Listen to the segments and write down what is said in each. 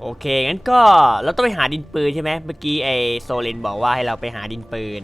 โอเค งั้นก็เราต้องไปหาดินปืนใช่ไหมเมื่อกี้ไอโซเลนบอกว่าให้เราไปหาดินปืน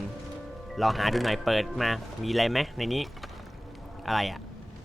เราหาดูหน่อยเปิดมา มีอะไรไหมในนี้ อะไรอะ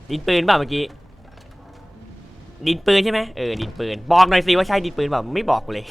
ดินปืนเปล่าเมื่อกี้ ดินปืนใช่ไหมเออดินปืน บอกหน่อยสิว่าใช่ดินปืนเปล่าไม่บอกกูเลย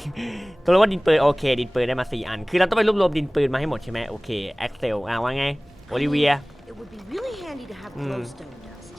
ตัวรู้ว่าดินปืนโอเค ดินปืนได้มาสี่อัน คือเราต้องไปรวบรวมดินปืนมาให้หมดใช่ไหมโอเคแอคเซลอ่าว่าไงโอลิเวีย It would be really handy to have Mm. glowstone dust.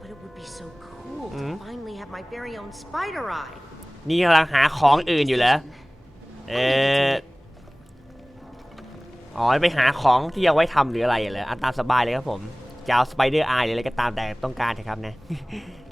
But it would be so cool Mm. to finally have my very own spider eye. นี่กำลังหาของอื่นอยู่แล้วเอออ๋อไปหาของที่เอาไว้ทำหรืออะไรเหรออะตามสบายเลยครับผมจะเอาสไปเดอร์ไอหรืออะไรก็ตามแต่ต้องการเถอะครับนะ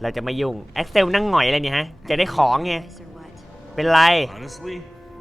เราจะไม่ยุ่งแอคเซลนั่งหงอยอะไรเนี่ยฮะ จะได้ของไง Advice or what? เป็นไร Honestly,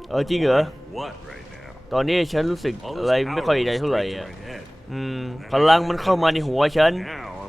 เออจริงเหรอ what right now? ตอนนี้ฉันรู้สึก All อะไร this ไม่ power ค่อย goes ใจเท่าไหร่ straight to อะ my head. อืม พลังมันเข้ามาในหัวฉัน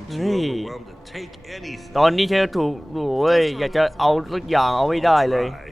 Now I'm too Hey. overwhelmed to take anything. ตอนนี้ฉันถูกโอ้ยอยากจะเอาทุกอย่างเอาไม่ได้เลย Try.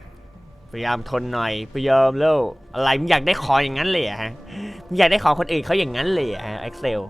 พยายามทนหน่อยพยายามแล้วอะไรมึงอยากได้ของอย่างนั้นเลยเหรอะฮะมึงอยากได้ของคนอื่นเขาอย่างนั้นเลยเหรอะฮะเอ็กเซล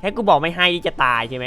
แค่กูบอกไม่ให้จะตายใช่ไหม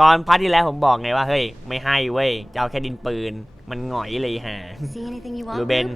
ตอนพาร์ทที่แล้วผมบอกไงว่าเฮ้ยไม่ให้เว้ยจะเอาแค่ดินปืน มันหงอยเลยฮะ See anything you want? รูเบน Rube?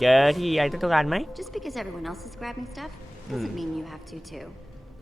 เจอที่ไอ้ต้องการไหม Just because everyone else is grabbing stuff doesn't mean you have to too.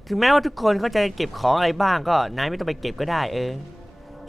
ถึงแม้ว่าทุกคนเขาจะเก็บของอะไรบ้างก็นายไม่ต้องไปเก็บก็ได้เออ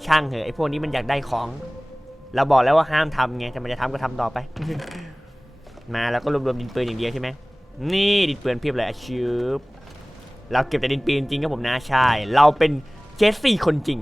ช่างเหอะไอ้พวกนี้มันอยากได้ของ เราบอกแล้วว่าห้ามทำไงแต่มันจะทำก็ทำต่อไป มาแล้วก็รวมๆดินปืนอย่างเดียวใช่ไหมนี่ดินปืนเพียบเลยอะชืบเราเก็บแต่ดินปืนจริงครับผมนะใช่ เราเป็นเจสซี่คนจริง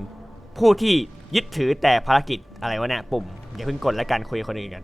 ผู้ที่ยึดถือแต่ภารกิจอะไรวะเนี่ยปุ่มอย่าเพิ่งกดแล้วกันคุยกับคนอื่นกัน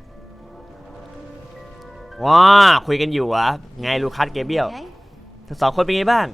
ว้าคุยกันอยู่เหรอะไงลูคัสเกเบียล Okay? ทั้งสองคนเป็นไงบ้าง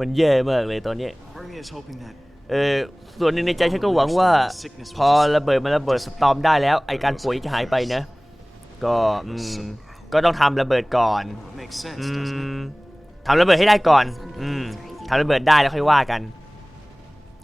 มันแย่มากเลยตอนนี้ Part of me is hoping that เออส่วนหนึ่งในใจฉันก็หวังว่า พอระเบิดมันระเบิดสตอมได้แล้ว ไอการป่วยจะหายไปนะ ก็อืมก็ต้องทำระเบิดก่อน well, it makes sense, อื doesn't it? มทำระเบิดให้ได้ก่อน อืมทำระเบิดได้แล้วค่อยว่ากัน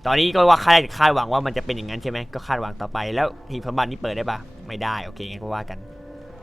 ตอนนี้ก็ว่าคาดคาดหวังว่ามันจะเป็นอย่างนั้นใช่ไหมก็คาดหวังต่อไปแล้วหีบสมบัตินี่เปิดได้ปะไม่ได้โอเคงั้นก็ว่ากัน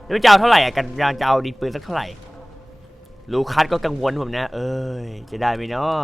แล้วจะเอาเท่าไหร่อะกันจะเอาดินปืนสักเท่าไหร่ ลูคัสก็กังวลผมนะ เอ้ยจะได้ไหมเนาะ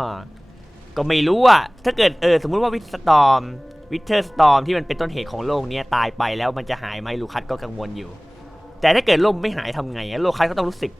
ก็ไม่รู้อะถ้าเกิดเออสมมุติว่าวิสตอมวิเทอร์สตอมที่มันเป็นต้นเหตุของโลกเนี้ยตายไปแล้วมันจะหายไหมลูคัสก็กังวลอยู่ แต่ถ้าเกิดโลกไม่หายทำไงลูคัสก็ต้องรู้สึก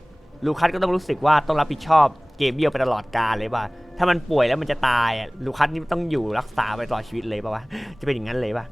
ลูคัสก็ต้องรู้สึกว่าต้องรับผิดชอบเกมเบียลไปตลอดกาลเลยป่ะถ้ามันป่วยแล้วมันจะตายอะลูคัสนี่ต้องอยู่รักษาไปตลอดชีวิตเลยป่ะวะจะเป็นอย่างนั้นเลยป่ะ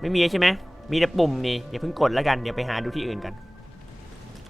ไม่มีใช่ไหมมีแต่ปุ่มนี่อย่าเพิ่งกดแล้วกันเดี๋ยวไปหาดูที่อื่นกัน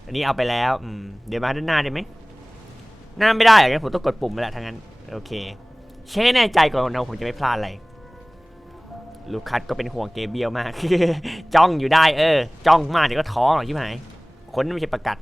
อันนี้เอาไปแล้วอืมเดี๋ยวมาด้านหน้าได้ไหมหน้าไม่ได้เหรองั้นผมต้องกดปุ่มไปละทั้งนั้น โอเค เช็คแน่ใจก่อนนะผมจะไม่พลาดอะไร ลูคัสก็เป็นห่วงเกเบียวมาก จ้องอยู่ได้เออ จ้องมากเดี๋ยวก็ท้องหรอกใช่ไหมคนไม่ใช่ประกัด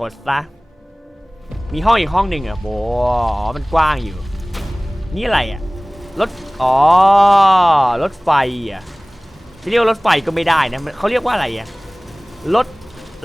กดซะ มีห้องอีกห้องหนึ่งอะโบอ๋อมันกว้างอยู่ นี่อะไรอะ รถ อ๋อ รถไฟอะจะเรียกว่ารถไฟก็ไม่ได้นะมันเขาเรียกว่าอะไรอะ รถ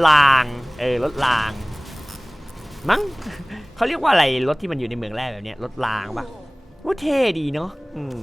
รางเออรถราง มั้ง เขาเรียกว่าอะไรรถที่มันอยู่ในเมืองแร่แบบเนี้ยรถรางปะว่าเท่ดีเนาะอืม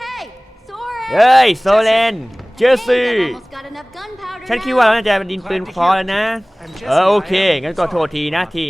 Hey, Soren! เฮ้ยโซเลนเจส Hey, ซี่ I've almost got enough gunpowder ฉันคิด now. ว่าเราน่าจะเป็นดินปืนคอแล้วนะ And เออ Jesse, โอเค I am งั้นก็โทษ sorry ทีนะ not ที่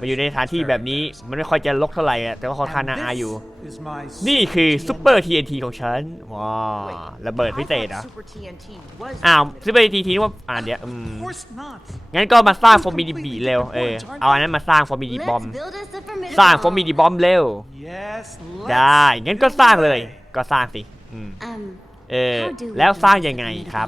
that this place is อืม organized as I มาอยู่ในสถานที่ suspect. แบบนี้มันไม่ค่อยจะลกเท่าไหร่อะแต่ว่าค่อนข้าง And น่าอายอยู่ this is my นี่คือ super ซุปเปอร์ TNT ของฉันว้าวระเบิด I พิเศษ thought เหรอ Super TNT was อ้าว limited. ซุปเปอร์ TNT นี่ว่าอ่าเดี๋ยวอืม Of course not. งั้นก็มาสร้างฟอร์มิดิบีเร็วเออเอาอันนั้นมาสร้างฟอร์มิดิบอม Let's build us a formidable. สร้างฟอร์มิดิบอมเร็ว Yes, let's ได้งั้นก็สร้างเลย ก็สร้างสิอืม Um, เออ how do we แล้ว build สร้าง us a ยังไงครับ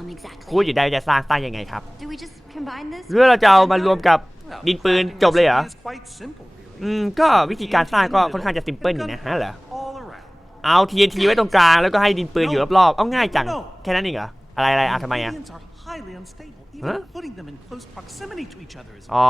formidable exactly? พูดอยู่ได้ว่าจะสร้างสร้างยังไงครับ Do we just combine this? หรือเราจะเอามารวมกับ Well, ดินปืน crafting จบเลยเหรอ is quite simple, really. อืม ก็วิธีการสร้างก็ค่อนข้างจะซิมเพิลอยู่นะฮะเหรอ All around. เอา TNT ไว้ตรงกลางแล้วก็ให้ดินปืนอยู่รอบๆ เอาง่ายจัง แค่นั้นเองเหรอ อะไรอะไรอะทำไมอะ Ingredients are highly unstable. Even Huh? putting them in close proximity to each other is อ๋อ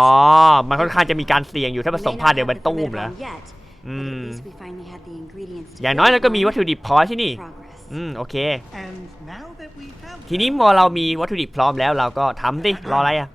มันค่อนข้างจะมีการเสี่ยงอยู่ถ้าผ We ส may ม not พลาดเดี๋ยว have มัน the ตุ้ม formidable แล้ว yet, but Mm. at least we finally have the ingredients to อย่าง build น้อยเราก็มี one วัตถุดิบพอที่นี่ progress. อืม โอเค And now that we have ทีนี้พอเรามีวัตถุดิบพร้อมแล้วเราก็ทำดิ รออะไรอะ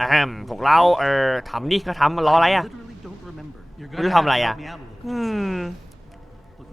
อ่มพวกเราเออทำดิก็ทำรออะไรอะ literally don't remember. You're ไม่ gonna รู้ have ทำอะไร to อะ help me out a little. อืม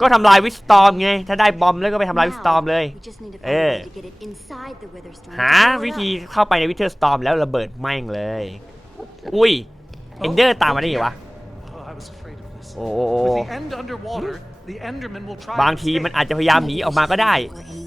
ก็ทำลายวิสตอมไง ถ้าได้บอมแล้วก็ไปทำลายวิสตอมเลย We just need to เอ find a อ way to get it inside the wither storm. หาวิธีเข้าไปในวิเทอร์สตอมแล้วระเบิดแม่งเลย อุ้ย เอนเดอร์ตามมาได้ไงวะ Oh, I was afraid of this. โอ้โอ้โอ้ With the end underwater, The Enderman will try บางทีมันอาจจะพยายามหนีออกมาก็ได้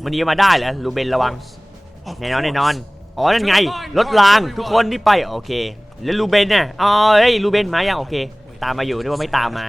มันหนีออกมาได้เหรอลูเบนระวัง แน่นอนแน่นอน อ๋อ นั่นไง รถรางทุกคนที่ไปโอเค แล้วลูเบนน่ะอ๋อเฮ้ยลูเบนมายังโอเค ตามมาอยู่นึกว่าไม่ตามมา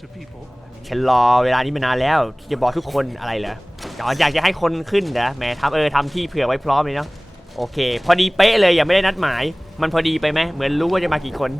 to people. I mean, ฉันรอเวลานี้มานานแล้วที่จะบอกทุกคนอะไรเหรอก่อนอยากจะให้คนขึ้นเหรอแหมทำเออทำที่เผื่อไว้พร้อมเลยเนาะโอเค พอดีเป๊ะเลยอย่าไม่ได้นัดหมาย มันพอดีไปไหมเหมือนรู้ว่าจะมากี่คน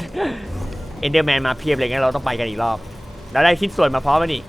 เอนเดอร์แมนมาเพียบเลยงั้นเราต้องไปกันอีกรอบแล้วได้ชิ้นส่วนมาพร้อมแล้วนี่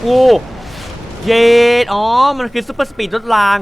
โอ้เยดอ๋อ มันคือซูเปอร์สปีดรถราง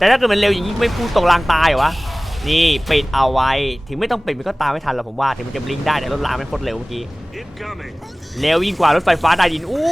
แต่ถ้าเกิดมันเร็วอย่างนี้ไม่พูดตกรางตายเหรอวะ นี่ปิดเอาไว้ ถึงไม่ต้องปิดมันก็ตามไม่ทันหรอกผมว่า ถึงมันจะบลิงก์ได้แต่รถรางไม่โคตรเร็วเมื่อกี้ Incoming. เร็วยิ่งกว่ารถไฟฟ้าใต้ดิน อู้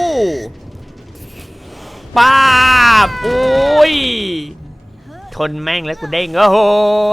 ป้าบโอ้ย ชนแม่งแล้วกูเด้งโอ้โห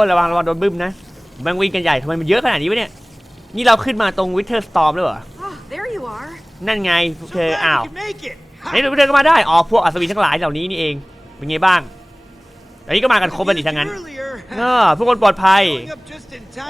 ระวังระวังโดนบึ้มนะ แม่งวิ่งกันใหญ่ทำไมมันเยอะขนาดนี้วะเนี่ย นี่เราขึ้นมาตรงวิเทอร์สตอมแล้วเหรอ Oh, there you are. นั่นไงพวกเธออ้าว make it. นี่วิเทอร์ก็มาได้ อ๋อ พวกอัศวินทั้งหลายเหล่านี้นี่เอง เป็นไงบ้าง อันนี้ก็มากันครบกันอีกทั้งนั้นเออพวกคนปลอดภัย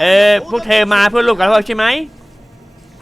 เออพวกเธอมาเพื่อร่วมกันพวกใช่ไหม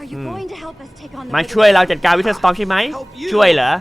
Are you Hmm. going to help us take on the มา Wizard ช่วยเราจัดการวิเทอร์สตอม Squad? ใช่ไหม ช่วยเหรอ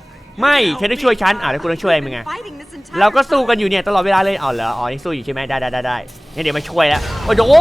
ไม่เธอต้องช่วยฉันอะแล้วคุณต้องช่วยมึงไง We've been fighting this entire เราก็สู้ time. กันอยู่เนี่ยตลอดเวลาเลยอ๋อเหรออ๋อนี่สู้อยู่ใช่ไหมได้ได้ได้ได้งั้นเดี๋ยวมาช่วยแล้วโอ้โห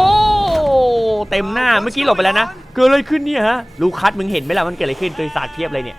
เต็มหน้าเมื่อกี้หลบไปแล้วนะเกิดอะไรขึ้นเนี่ยฮะลูคัสมึงเห็นไหมล่ะมันเกิดอะไรขึ้นตัวศาสตร์เพียบเลยเนี่ย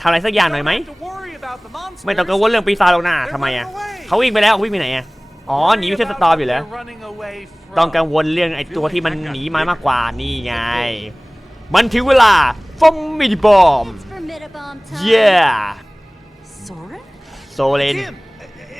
ทำอะไรสักอย่างหน่อยไหม don't have to worry about the monsters. ไม่ต้องกังวลเรื่องปีศาจหรอกนะทำไมอะเขาวิ่งไปแล้ววิ่งไปไหนอะอ๋อหนีวิเทอร์สตอร์มอยู่แล้ว They're running away from- ต้องกังวลเรื่องไอ้ตัวที่มันหนีมามากกว่านี่ไง มันถึงเวลาฟอมมิดบอม It's Formidabomb time. เย้ Soren? โซเลน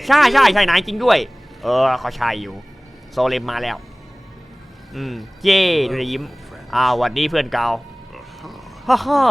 ใช่ใช่ใช่นายจริงด้วย เออเขาใช่อยู่ โซเลมมาแล้ว อืมเย้ดูนะยิ้มอ้าวหวัดดีเพื่อนเก่าฮ่าฮ่า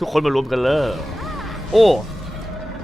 ทุกคนมารวมกันเลยโอ้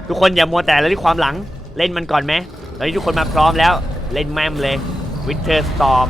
ทุกคนอย่ามัวแต่ละที่ความหลังเล่นมันก่อนไหมตอนนี้ทุกคนมาพร้อมแล้วเล่นแม่มเลยวินเทอร์สตอม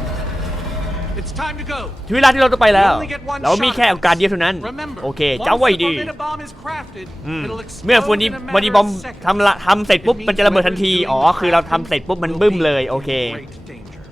It's time to go. ถึงเวลาที่เราต้องไปแล้ว You only get one เรามีแค่โอกาสเดียวเท่านั้น Remember, โอเค once จำไว้ the ดี Formidabomb is crafted, อืม it'll explode เมื่อวันนี้ in a วันนี้ matter บอม of seconds. ทำละทำเสร็จปุ๊บ It มันจะระเบิดทันที means อ๋อ คือเราทำเสร็จปุ๊บมันบึ้มเลย โอเค Great danger.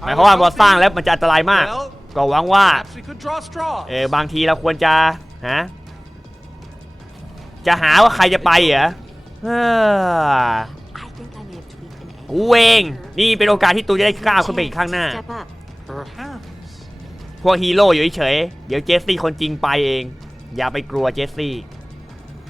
หมายความว่าพอสร้างแล้วมันจะอันตรายมาก Well, ก็หวังว่า perhaps we could draw straws. เออบางทีเราควรจะฮะจะหาว่าใครจะไปเหรอ เออ I think I may have tweaked an กูเองนี่เป็นโอกาสที่ตูจะได้ก้าวขึ้นไปอีกข้างหน้า Step up. Perhaps. พวกฮีโร่อยู่เฉยๆเดี๋ยวเจสซี่คนจริงไปเอง อย่าไปกลัวเจสซี่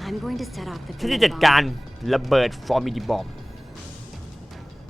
I'm going to set off the ฉันจะ Formidabomb. จัดการระเบิดฟอร์มิดิบอม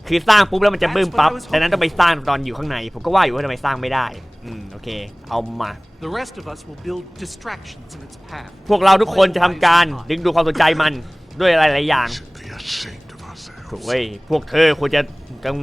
คือสร้างปุ๊บแล้วมันจะบึ้มปั๊บแต่นั้นต้องไปสร้างตอนอยู่ข้างใน ผมก็ว่าอยู่ว่าทำไมสร้างไม่ได้ อืม โอเค เอามา The rest of us will build distractions in its path. พวกเราทุกคนจะทำการดึงดูความสนใจมัน ด้วยอะไรหลายอย่าง Should be ashamed of ourselves. ถูกเว้ยพวกเธอควรจะกัง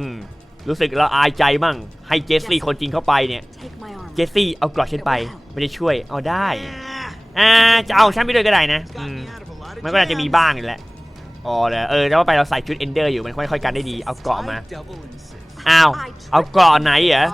รู้สึกละอายใจมั่ง ให้เจสซี่คนจริงเข้าไปเนี่ย Take my arm. เจสซี่เอากรอดฉันไป ไม่ได้ช่วย เอาได้ อ่า จะเอาฉันไปด้วยก็ได้นะอืมมันก็น่าจะมีบ้างนี่แหละอ๋อเลยเออแล้วว่าไปเราใส่ชุดเอนเดอร์อยู่มันค่อยๆกันได้ดี เอาเกราะมา อ้าว เอาเกราะไหนเหรอ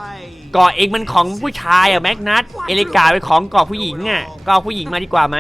เกราะเองมันของผู้ชายอะแม็กนัท เอลิกาเป็นของเกราะผู้หญิงอะก็เอาผู้หญิงมาดีกว่าไหม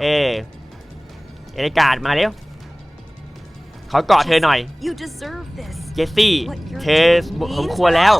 เออ เอลิกามาเร็วขอเกราะเธอหน่อย You deserve this. เจสซี่ เธอสมควรแล้ว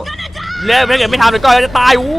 เลิกถ้าเกิดไม่ทำเดี๋ยวก็จะตายอู้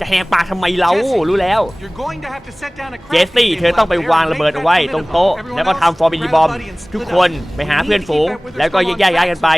จะแหกปากทำไมเรารู้แล้ว You're going to have to set down a เจสซี่ เธอต้องไปวางระเบิดเอาไว้ตรงโต๊ะ แล้วก็ทำฟอร์มินิบอม ทุกคนไปหาเพื่อนฝูง แล้วก็แยกย้ายกันไป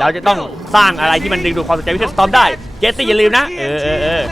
เราจะต้องสร้างอะไรที่มันดึงดูดความสนใจวิเทอร์สตอมได้ เจสซี่อย่าลืมนะ เออเออเออ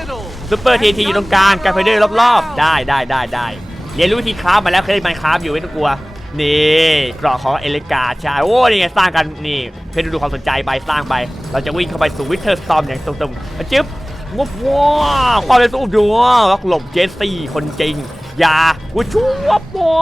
ซูเปอร์ทีทีอยู่ตรงกลางการไฟเดอร์รอบๆ ได้ได้ได้ได้ เรียนรู้วิธีคราฟมาแล้วเคยเล่นไมคราฟอยู่ไม่ต้องกลัว นี่เกราะของเอลิกาใช่โอ้นี่ไงสร้างกันนี่เพื่อดูความสนใจไปสร้างไป เราจะวิ่งเข้าไปสู่วิเทอร์สตอมอย่างตรงๆอะจึ๊บว้าวว้าความเร็วสูงดูล็อกหลบเจสซี่คนจริงอย่าวุ้ชูวับว้า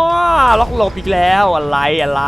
ล็อกหลบอีกแล้วอะไรอะไร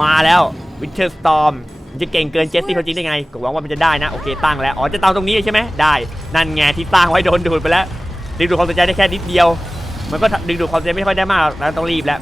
มาแล้ววิเทอร์สตอมมันจะเก่งเกินเจสซี่คนจริงได้ไงก็หวังว่ามันจะได้นะโอเคตั้งแล้วอ๋อจะตั้งตรงนี้ใช่ไหมได้ นั่นไงที่ตั้งไว้โดนดูดไปแล้วดึงดูดความสนใจได้แค่นิดเดียว มันก็ดึงดูดความสนใจไม่ค่อยได้มากแล้วต้องรีบแล้ว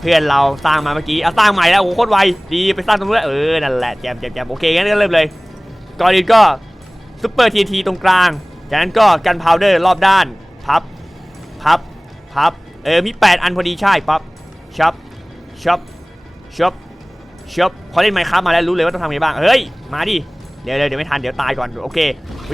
เพื่อนเราสร้างมาเมื่อกี้เอาสร้างใหม่แล้วโอ้โหโคตรไวดีไปสร้างตรงนู้นแล้วเออนั่นแหละแจมแจมแจมโอเคงั้นก็เริ่มเลยก่อนอื่นก็ซุปเปอร์ทีทีตรงกลางจากนั้นก็กันพาวเดอร์รอบด้านพับพับพับเออมี 8 อันพอดีใช่ปั๊บช็อปช็อปช็อปช็อปพอเล่นไมค์ครับมาแล้วรู้เลยว่าต้องทำไงบ้างเฮ้ยมาดิเดี๋ยวเดี๋ยวไม่ทันเดี๋ยวตายก่อนโอเค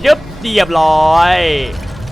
ยึบเรียบร้อย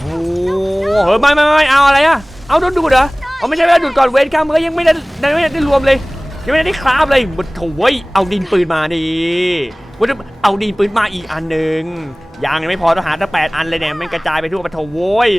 โอ้โหเฮ้ยไม่ไม่ไม่เอาอะไรอะ เอาโดนดูดเหรอเอาไม่ใช่ว่าดูดก่อนเวนกรรมก็ยังไม่ได้ยังไม่ได้รวมเลยยังไม่ได้คราบเลยมันโถยเอาดินปืนมาดิว่าจะเอาดินปืนมาอีกอันหนึ่งยังยังไม่พอต้องหาตั้งแปดอันเลยเนี่ยมันกระจายไปทั่วปะโถโว้ย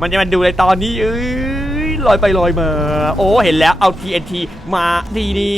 มันจะมาดูเลยตอนนี้เอ้ยลอยไปลอยมา โอ้เห็นแล้วเอา TNT มาดีดี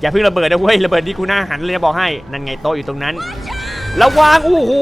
อย่าเพิ่งระเบิดนะเว้ยระเบิดที่กูหน้าหันเลยจะบอกให้นั่นไงโต๊ะอยู่ตรงนั้นระวังโอ้โห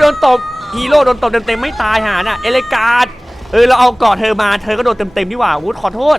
โดนตบฮีโร่โดนตบเต็มๆไม่ตายหาน่ะเอเลกาด เออเราเอากอดเธอมาเธอก็โดนเต็มๆนี่หว่าวุฒขอโทษ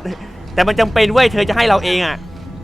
แต่มันจำเป็นเว้ยเธอจะให้เราเองอะ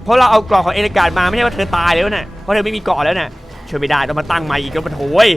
เพราะเราเอากรอกของเอเลกาดมาไม่ใช่ว่าเธอตายแล้วน่ะเพราะเธอไม่มีเกาะแล้วน่ะช่วยไม่ได้ต้องมาตั้งใหม่อีกแล้วมันโถย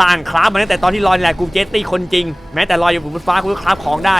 สร้างคราฟมาตั้งแต่ตอนที่ลอยแหละกูเจสตี้คนจริง แม้แต่ลอยอยู่บนฟ้ากูก็คราฟของได้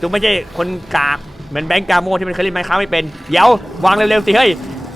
ตูไม่ใช่คนกากเหมือนแบงก์กาโมที่มันเคยเล่นไมค้าไม่เป็นเดี๋ยววางเร็วๆสิเฮ้ย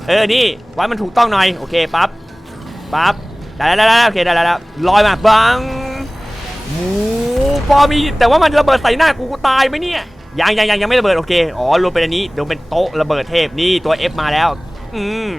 เออนี่ไว้มันถูกต้องหน่อยโอเคปั๊บปั๊บได้แล้วได้แล้วโอเคได้แล้วลอยมาบังมู พอมีแต่ว่ามันระเบิดใส่หน้ากูกูตายไหมเนี่ยยังยังยังยังไม่ระเบิดโอเคอ๋อรวมเป็นอันนี้รวมเป็นโต๊ะระเบิดเทพนี่ตัว F มาแล้ว อืม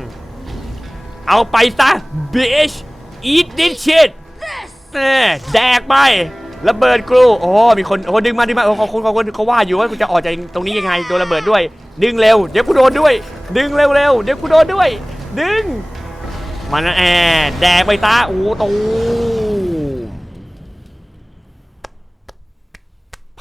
เอาไปซะ bitch eat this shit แน่แดกไประเบิดกรูโอ้มีคนโอ้ดึงมาดึงมาโอ้เขาคนเขาคนเขาว่าอยู่ว่ากูจะออกจากตรงนี้ยังไงโดนระเบิดด้วย ดึงเร็วเดี๋ยวกูโดนด้วย ดึงเร็วเร็วเดี๋ยวกูโดนด้วย ดึงมันแอแดกไปตาโอ้ตูภ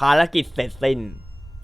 ารกิจเสร็จสิ้น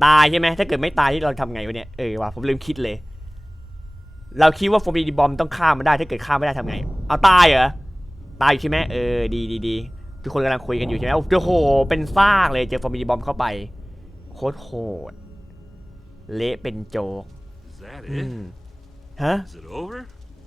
ตายใช่ไหมถ้าเกิดไม่ตายที่เราทำไงวะเนี่ย เออว่ะผมลืมคิดเลย เราคิดว่าโฟมีดีบอมต้องฆ่ามันได้ ถ้าเกิดฆ่าไม่ได้ทำไง เอาตายเหรอ ตายอยู่ใช่ไหมเออ ดีดีดีทุกคนกำลังคุยกันอยู่ใช่ไหมโอ้โห เป็นซากเลยเจอโฟมีดีบอมเข้าไป โคตรโหด เละเป็นโจก Is that อื it? มฮะ Is it over?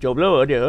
จบแล้วเหรอเดี๋ยว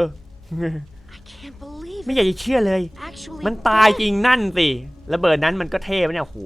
I can't believe ไม่ it. อยากจะเชื่อเลย Actually, มันตาย dead. จริงนั่นสิ ระเบิดนั้นมันก็เท่ไหมเนี่ยโอ้โห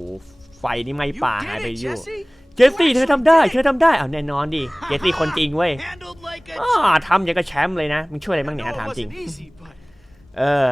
ไฟนี่ไหม่ You ป่าหาย did ไป it, อยู่ Jesse. เจสซี่เธอทำได้เธอทำได้เอาแน่นอนดิเจสซี่คนจริงเว้ย Handled like a อ้าทำอย่างกับแชมป์เลยนะมึงช่วยอะไรบ้างเนี่ย No, it ถามจริง wasn't easy, but เออ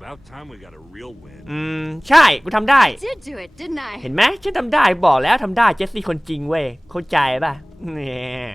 About time we got a real win. อืมใช่กูทำได้ Did do it, didn't I? เห็นไหมฉันทำได้บอกแล้วทำได้เจสซี่คนจริงเว้ยเข้าใจป่ะเนี่ย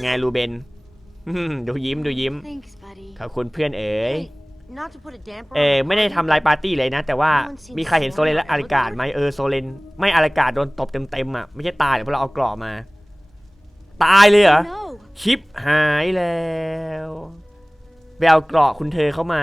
ไงรูเบนอืมดูยิ้มดูยิ้ม Thanks, buddy. ขอบคุณเพื่อนเอ๋ย Hey, not to put a damper เอ on อ the ไม่ได้ party, ทำลายปาร์ตี้เลยนะ แต่ว่ามีใครเห็นโซเลนและอารากาศไหมเออโซเลนไม่อารากาศโดนตบเต็มๆอะไม่ใช่ตายเพราะเราเอากรอบมา ตายเลยเหรอ No. ชิปหายแล้วไปเอาเกราะคุณเธอเข้ามา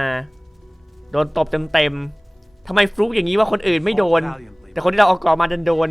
โดนตบเต็มๆทำไมฟลุกอย่างนี้ว่าคนอื่นไม่โดน fought valiantly. แต่คนที่เราเอาเกราะมาดันโดน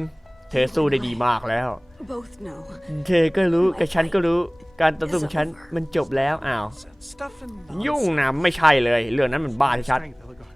เธอสู้ได้ดีมากแล้ว Both know. เธอก็รู้กับฉันก็รู้ การต่อสู้ของฉันมันจบแล้วอ้าว Stuff and ยุ่งนะไม่ใช่เลย เรื่องนั้นมันบ้าที่ชัด Strength, Elgar.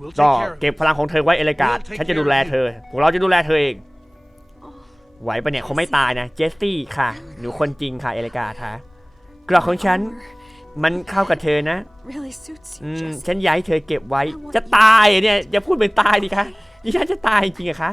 We'll ก็ take care of เก็บพลังของเธอไว้เอเลกาดฉันจะดูแลเธอพวกเราจะดูแลเธอเองไหวปะเนี่ยคงไม่ตายนะเจสซี่ค่ะ หนูคนจริงค่ะเอเลกาค่ะเกราะของฉันมันเข้ากับเธอนะ Really suits อื you, ม Jesse. ฉันอยากให้เธอเก็บไว้ จะตายเหรอเนี่ยอย่าพูดเป็นตายดิคะดิฉันจะตายจริงเหรอคะ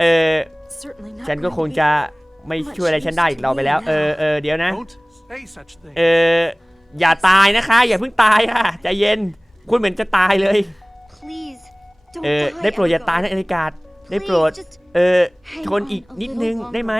เออ Certainly not ฉันก็ going ค to ง be จะ ไม่ช่วยอะไรฉันได้อีกเราไปแล้ว เออเออเดี๋ยวนะ Don't say such things. เอออย่าตายนะคะ อย่าเพิ่งตายค่ะใจเย็น คุณเหมือนจะตายเลย Please, don't เออ die, ได้โปรดอย่า Elgar. ตายนะเอลิกาดได้โปรด Please, just เออ hang ทน on อีก a นิด little นึงได้ไหม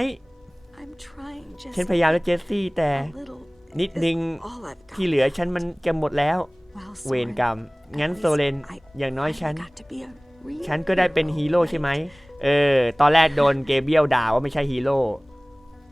I'm trying, Jesse. ฉันพยายามแล้วเจสซี่แต่ A little นิด is นึง all I've got. ที่เหลือฉันมันจะหมดแล้ว Well, เวร sorry. กรรม งั้น At โซเลน least I- อย่างน้อย I've ฉัน got to be a real ฉันก็ได้เป็น hero, ฮีโร่ใช่ไหม right? เออ ตอนแรกโดนเกเบียลด่าว่าไม่ใช่ฮีโร่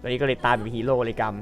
ตอนนี้ก็เลยตายเป็นฮีโร่เลยกรรม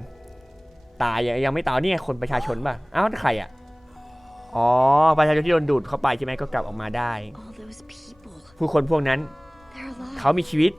ตายยังยังไม่ตายนี่ไงคนประชาชนป่ะเอ้าใครอะอ๋อประชาชนที่โดนดูดเข้าไปใช่ไหมก็กลับออกมาได้ ผู้คนพวกนั้น เขามีชีวิต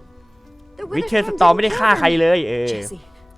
วิเทอร์สตอ didn't ไม่ได้ฆ่าใครเลย เออ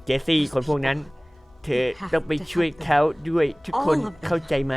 เจสซี่คนพวกนั้น เธอต้องไปช่วยเขาด้วยทุกคนเข้าใจไหม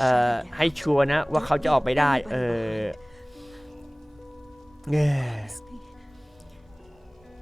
เอ่อให้ชัวร์นะว่าเขาจะออกไปได้ เออเ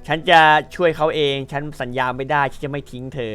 ฉันจะช่วยเขาเอง ฉันสัญญาไม่ได้ ฉันจะไม่ทิ้งเธอ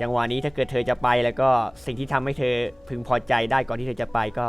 จังหวะนี้ถ้าเกิดเธอจะไปแล้วก็สิ่งที่ทำให้เธอพึงพอใจได้ก่อนที่เธอจะไปก็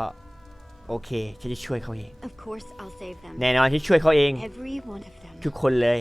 โอเค ฉันจะช่วยเขาเอง Of course, I'll save them. แน่นอนฉันช่วยเขาเอง Every one of them. ทุกคนเลย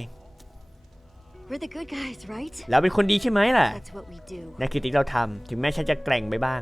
We're the good guys, right? เราเป็นคนดีใช่ไหมล่ะ That's what we do. นั่นคือสิ่งที่เราทำถึงแม้ฉันจะแกร่งไปบ้าง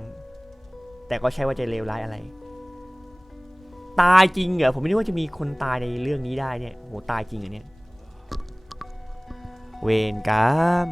แต่ก็ใช่ว่าจะเลวร้ายอะไร ตายจริงเหรอ ผมไม่นึกว่าจะมีคนตายในเรื่องนี้ได้เนี่ยโหตายจริงเหรอเนี่ย เวรกรรม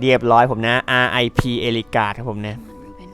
เรียบร้อยผมนะ RIP เอลิกาครับผมนะ Come on, Ruben.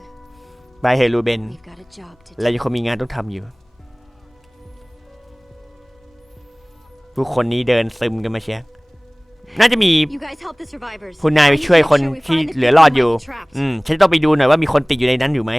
บายเฮลูเบน We've got a job to เรา do. ยังคงมีงานต้องทำอยู่ ผู้คนนี้เดินซึมกันมาเชียน่าจะมี You guys help the survivors. คุณนายไป I need to ช่วย make คน sure we ที่ find the เหลือ people รอด who อยู่ might be trapped. อืม ฉันต้องไปดูหน่อยว่ามีคนติดอยู่ในนั้นอยู่ไหม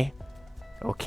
โอเค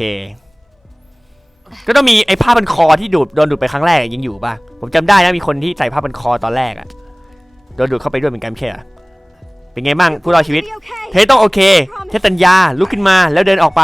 ก็ต้องมีไอ้ผ้าพันคอที่ดูดโดนดูดไปครั้งแรกยังอยู่ป่ะ ผมจำได้นะมีคนที่ใส่ผ้าพันคอตอนแรกอะโดนดูดเข้าไปด้วยเหมือนกันไม่ใช่เหรอเป็นไงบ้างผู้รอดชีวิต Be okay. เธอต้องโอเค เทสัญญาลุกขึ้นมาแล้วเดินออกไป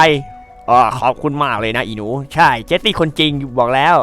อ๋อขอบคุณมากเลยนะอีหนู ใช่เจสซี่คนจริงบอกแล้ว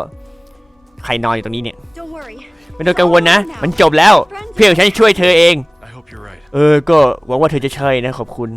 ใครนอนอยู่ตรงนี้เนี่ย Don't worry. ไม่ต้องกังวลนะ มันจบแล้ว เพื่อนของฉันจะช่วยเธอเอง I hope you're right. เออ ก็หวังว่าเธอจะใช่นะขอบคุณ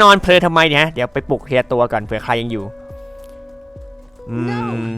นอนเพลอทำไมเนี่ยฮะเดี๋ยวไปปลุกเคลียร์ตัวก่อนเผื่อใครยังอยู่ อืม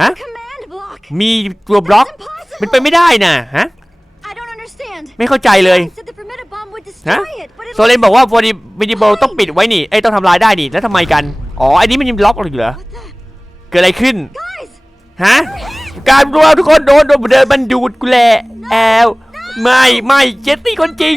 ฮะ Command block. มีตัวบล็อก That's impossible. มันไปไม่ได้นะฮะ I don't understand. ไม่เข้าใจเลย Said the Primitive bomb would ฮะ destroy it, but it โซเลนบอกว่าบอดี้วิดีโบต้องปิดไว้นี่เอ้ยต้องทำลายได้นี่แล้วทำไมกัน อ๋ออันนี้มันยังบล็อกอยู่เหรอ What the เกิดอะไรขึ้น guys? ฮะ การรัวทุกคนโดนโดนเดินมันดูดกูแหละแอลไม่ไม่เจสซี่คนจริง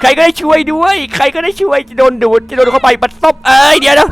ใครก็ได้ช่วยด้วย ใครก็ได้ช่วยจะโดนดูดจะโดนเข้าไปปัดซบเอ้ยเดี๋ยวนะ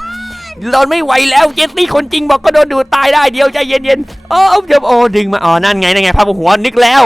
โดนไม่ไหวแล้วเจสซี่คนจริงบอกก็โดนดูตายได้เดียวใจเย็นๆโอ้เดี๋ยวโอ้ดึงมาอ๋อนั่นไงนั่นไงภาพหัวนึกแล้ว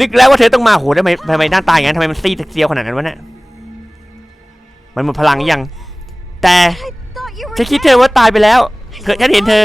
นึกแล้วว่าเธอต้องมาโหทำไมทำไมหน้าตาอย่างนั้นทำไมมันซีดเซียวขนาดนั้นวะเนี่ยมันหมดพลังยัง แต่ฉันคิดเธอว่าตายไปแล้วเธอฉันเห็นเธอ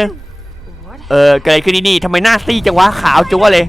เออเกิดอะไรขึ้นที่นี่ทำไมหน้าซีดจังวะขาวจั๊วเลย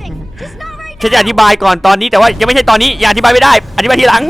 ฉันจะอธิบายก่อนตอนนี้แต่ว่ายังไม่ใช่ตอนนี้อย่าอธิบายไม่ได้ อธิบายทีหลัง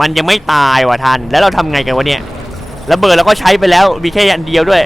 มันยังไม่ตายว่ะท่านแล้วเราทำไงกันวะเนี่ย ระเบิดเราก็ใช้ไปแล้วมีแค่อันเดียวด้วย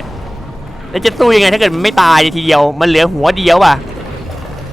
แล้วจะสู้ยังไงถ้าเกิดมันไม่ตายทีเดียว มันเหลือหัวเดียวอะ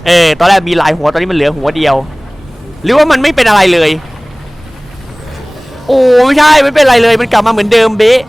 เออตอนแรกมีหลายหัวตอนนี้มันเหลือหัวเดียว หรือว่ามันไม่เป็นอะไรเลย โอ้ไม่ใช่ไม่เป็นอะไรเลยมันกลับมาเหมือนเดิมเบ๊ะ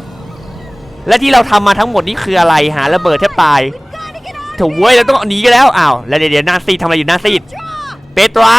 และที่เราทำมาทั้งหมดนี่คืออะไรหาระเบิดแทบตาย We've gotta get out โถเว้ยเราต้องหนีกันแล้วอ้าวแล้วเดี๋ยวหน้าซีดทำอะไรอยู่หน้าซีดเปตรา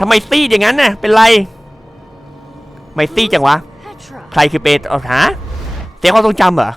ทำไมซีดอย่างนั้นน่ะเป็นไรไม่ซีดจังวะ ใครคือเปตราฮะ สียความทรงจำเหรอ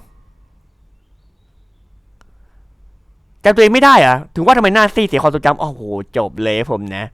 จำตัวเองไม่ได้เหรอะถึงว่าทำไมหน้าซีดเสียความทรงจำโอ้โห จบเลยผมนะ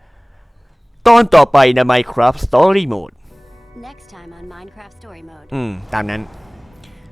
ตอนต่อไปใน Minecraft Story Mode Next time on Minecraft Story Mode. อืม ตามนั้น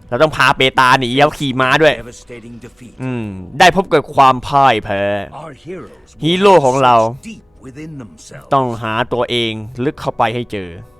เราต้องพาเปตาหนีแล้วขี่ม้าด้วย Devastating defeat. อืม ได้พบกับความพ่ายแพ้ Our heroes will ฮีโร่ของเรา search deep within themselves ต้องหาตัวเองลึกเข้าไปให้เจอ in order to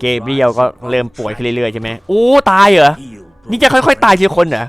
เกเบรียล rise ก็ above เริ่มป่วย the ขึ้นเรื่อยๆใช่ไหมโอ้ตายเหรอ heal นี่จะค่อยๆ ตายทีละคนเหรอ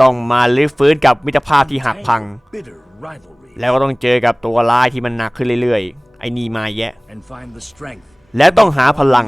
ต้องมาลื้อฟื้นกับมิตรภาพที่หักพัง bitter rivalry แล้วก็ต้องเจอกับตัวร้ายที่มันหนักขึ้นเรื่อยๆ ไอ้นี่มาแยะ and find the strength แล้วต้องหาพลัง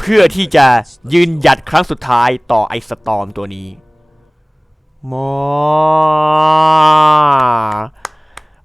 เพื่อที่จะยืนหยัดครั้งสุดท้ายต่อไอ้สตอมตัวนี้มอ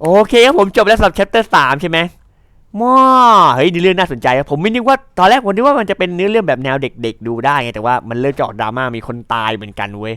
โอเคครับผมจบแล้วสำหรับ chapter 3ใช่ไหม มอเฮ้ยนี่เรื่องน่าสนใจครับผมไม่นึกว่าตอนแรกผมนึกว่ามันจะเป็นเนื้อเรื่องแบบแนวเด็ก ๆ ดูได้ไงแต่ว่ามันเริ่มจะออกดราม่ามีคนตายเหมือนกันเว้ย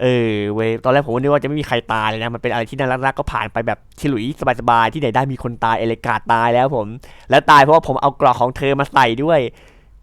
เออเว้ยตอนแรกผมนึกว่าจะไม่มีใครตายเลยนะมันเป็นอะไรที่น่ารักๆก็ผ่านไปแบบฉลุยสบายๆที่ไหนได้มีคนตายเอเลกาตายแล้วผม และตายเพราะว่าผมเอากรอกของเธอมาใส่ด้วย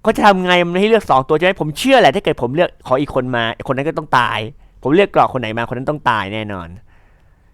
ก็จะทำไงมันให้เลือกสองตัวใช่ไหมผมเชื่อแหละถ้าเกิดผมเลือกขออีกคนมาคนนั้นก็ต้องตาย ผมเลือกกรอกคนไหนมาคนนั้นต้องตายแน่นอน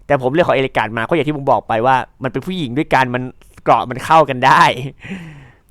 แต่ผมเลือกขอเอเลกามาก็อย่างที่ผมบอกไปว่า มันเป็นผู้หญิงด้วยกันมัน เกราะมันเข้ากันได้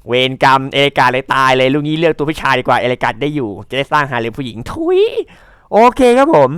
เวรกรรมเอเลกาเลยตายเลยลูกนี้เลือกตัวผู้ชายดีกว่าเอเลกาได้อยู่ จะได้สร้างหาเรือผู้หญิงทุยโอเคครับผม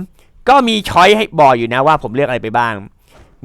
ก็มีช้อยให้บอกอยู่นะว่าผมเลือกอะไรไปบ้าง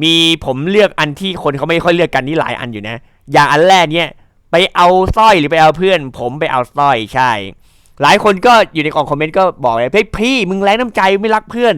มีผมเลือกอันที่คนเขาไม่ค่อยเลือกกันนี่หลายอันอยู่นะ อย่างอันแรกเนี่ยไปเอาสร้อยหรือไปเอาเพื่อน ผมไปเอาสร้อยใช่ หลายคนก็อยู่ในกล่องคอมเมนต์ก็บอกเลยเฮ้ยพี่มึงแรงน้ำใจไม่รักเพื่อน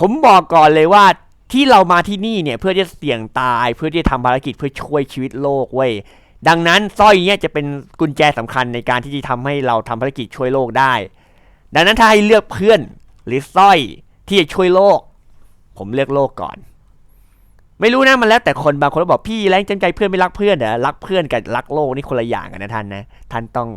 ผมบอกก่อนเลยว่า ที่เรามาที่นี่เนี่ยเพื่อที่จะเสี่ยงตายเพื่อที่จะทำภารกิจเพื่อช่วยชีวิตโลกเว้ยดังนั้นสร้อยเนี้ยจะเป็นกุญแจสำคัญในการที่จะทำให้เราทำภารกิจช่วยโลกได้ ดังนั้นถ้าให้เลือกเพื่อนหรือสร้อยที่จะช่วยโลก ผมเลือกโลกก่อน ไม่รู้นะมันแล้วแต่คนบางคนก็บอกพี่แรงจำใจเพื่อนไม่รักเพื่อนเหรอรักเพื่อนกับรักโลกนี่คนละอย่างกันนะท่านนะท่านต้อง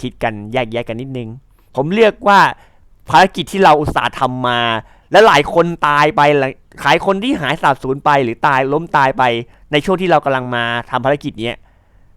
คิดกันแยกแยะกันนิดนึง ผมเลือกว่าภารกิจที่เราอุตส่าห์ทำมา และหลายคนตายไปหลา ยหลายคนที่หายสาบสูญไปหรือตายล้มตายไปในช่วงที่เรากำลังมาทำภารกิจเนี้ย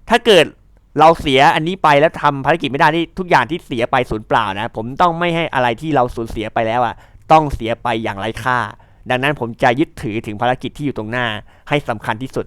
ถ้าเกิดเราเสียอันนี้ไปแล้วทำภารกิจไม่ได้ที่ทุกอย่างที่เสียไปสูญเปล่านะ ผมต้องไม่ให้อะไรที่เราสูญเสียไปแล้วอะต้องเสียไปอย่างไร้ค่า ดังนั้นผมจะยึดถือถึงภารกิจที่อยู่ตรงหน้าให้สำคัญที่สุด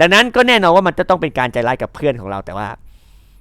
ดังนั้นก็แน่นอนว่ามันจะต้องเป็นการใจร้ายกับเพื่อนของเราแต่ว่า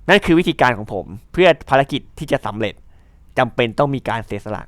นั่นคือวิธีการของผมเพื่อภารกิจที่จะสำเร็จจำเป็นต้องมีการเสียสละ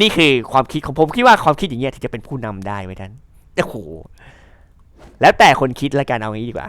นี่คือความคิดของผมคิดว่าความคิดอย่างเงี้ยที่จะเป็นผู้นำได้ไว้ท่านโอ้โหแล้วแต่คนคิดแล้วกันเอางี้ดีกว่า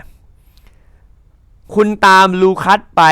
คุณตามลูคัสไป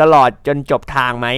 ตลอดจนจบทางไหม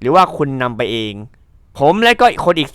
หรือว่าคุณนำไปเอง ผมและก็คนอีก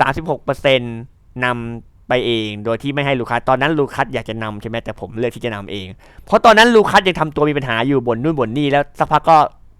36%นำไปเอง โดยที่ไม่ให้ลูคัส ตอนนั้นลูคัสอยากจะนำใช่ไหมแต่ผมเลือกที่จะนำเอง เพราะตอนนั้นลูคัสยังทำตัวมีปัญหาอยู่บนนู่นบนนี่แล้วสักพักก็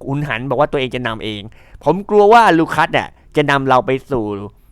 อุนหันบอกว่าตัวเองจะนำเอง ผมกลัวว่าลูคัสอะจะนำเราไปสู่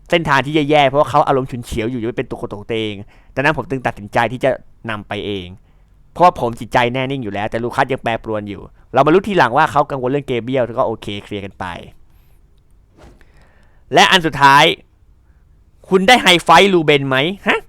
เส้นทางที่แย่ๆเพราะว่าเขาอารมณ์ฉุนเฉียวอยู่จะเป็นตัวคนตัวเองดังนั้นผมจึงตัดสินใจที่จะนำไปเอง เพราะว่าผมจิตใจแน่นิ่งอยู่แล้ว แต่ลูคัสยังแปรปรวนอยู่ เรามารู้ทีหลังว่าเขากังวลเรื่องเกมเบียลแล้วก็โอเคเคลียร์กันไป และอันสุดท้าย คุณได้ไฮไฟท์ลูเบนไหมฮะ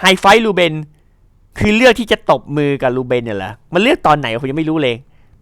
ไฮไฟท์ลูเบนคือเลือกที่จะตบมือกับลูเบนเนี่ยเหรอมันเลือกตอนไหนผมยังไม่รู้เลย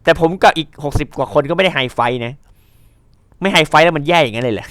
แต่ผมกับอีก60กว่าคนก็ไม่ได้ไฮไฟท์นะ ไม่ไฮไฟท์แล้วมันแย่อย่างนั้นเลยเหรอ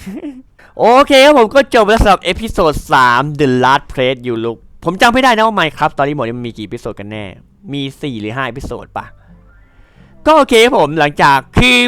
โอเคครับผมก็จบแล้วสำหรับเอพิโซด3 The Last Place You Look ผมจำไม่ได้นะว่า Minecraft Story Mode นี่มันมีกี่เอพิโซดกันแน่ มี 4 หรือ5เอพิโซดปะก็โอเคครับผมหลังจากคือ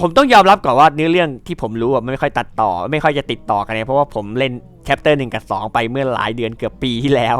ผมต้องยอมรับก่อนว่าเนื้อเรื่องที่ผมรู้อะมันไม่ค่อยตัดต่อ ไม่ค่อยจะติดต่อกันเลยเพราะว่าผมเล่นแชปเตอร์หนึ่งกับ 2 ไปเมื่อหลายเดือนเกือบปีที่แล้ว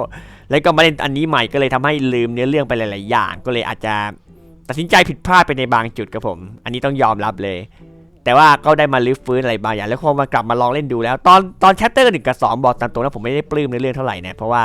แล้วก็มาเล่นอันนี้ใหม่ก็เลยทำให้ลืมเนื้อเรื่องไปหลาย ๆ อย่าง ก็เลยอาจจะตัดสินใจผิดพลาดไปในบางจุดครับผม อันนี้ต้องยอมรับเลย แต่ว่าก็ได้มาลื้อฟื้นอะไรบางอย่างแล้วพอมากลับมาลองเล่นดูแล้ว ตอนตอนแชปเตอร์หนึ่งกับสองบอกตามตรงนะผมไม่ได้ปลื้มในเรื่องเท่าไหร่นะเพราะว่า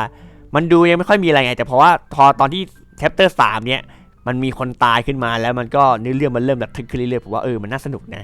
มันดูยังไม่ค่อยมีอะไรไง แต่เพราะว่าพอตอนที่แชปเตอร์สามเนี่ยมันมีคนตายขึ้นมาแล้วมันก็เนื้อเรื่องมันเริ่มแบบทึกขึ้นเรื่อยๆผมว่าเออมันน่าสนุกนะ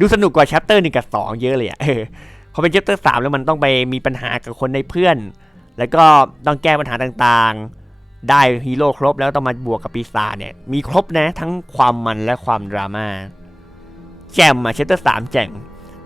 ดูสนุกกว่าแชปเตอร์หนึ่งกับสองเยอะเลยอะเออพอเป็นแชปเตอร์สามแล้วมันต้องไปมีปัญหากับคนในเพื่อน แล้วก็ต้องแก้ปัญหาต่างๆ ได้ฮีโร่ครบแล้วต้องมาบวกกับปีศาจเนี่ยมีครบนะทั้งความมันและความดราม่า แจ่มอะแชปเตอร์สามแจ่ม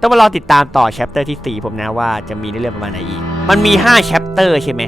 ต้องมารอติดตามต่อแชปเตอร์ที่สี่ผมนะว่าจะมีเรื่องประมาณไหนอีก มันมีห้าแชปเตอร์ใช่ไหม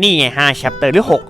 นี่ไงห้าแชปเตอร์หรือหก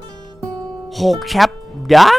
หกแชปเดะ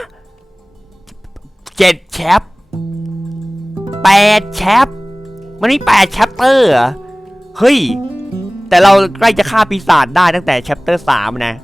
เจ็ดแชปแปดแชปมันมีแปดแชปเตอร์เหรอเฮ้ย แต่เราใกล้จะฆ่าปีศาจได้ตั้งแต่แชปเตอร์สามนะ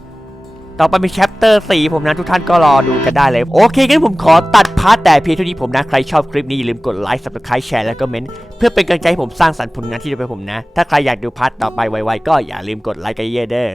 ต่อไปเป็นแชปเตอร์สี่ผมนะทุกท่านก็รอดูกันได้เลย โอเคงั้นผมขอตัดพาร์ทแต่เพียงเท่านี้ผมนะ ใครชอบคลิปนี้อย่าลืมกดไลค์ subscribe แชร์แล้วก็เมนต์เพื่อเป็นกำลังใจให้ผมสร้างสรรค์ผลงานที่ดีไปผมนะ ถ้าใครอยากดูพาร์ทต่อไปไวๆก็อย่าลืมกดไลค์กันเยอะๆเด้อ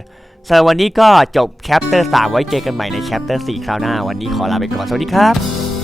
สำหรับวันนี้ก็จบแชปเตอร์3ไว้เจอกันใหม่ในแชปเตอร์4คราวหน้า วันนี้ขอลาไปก่อนสวัสดีครับ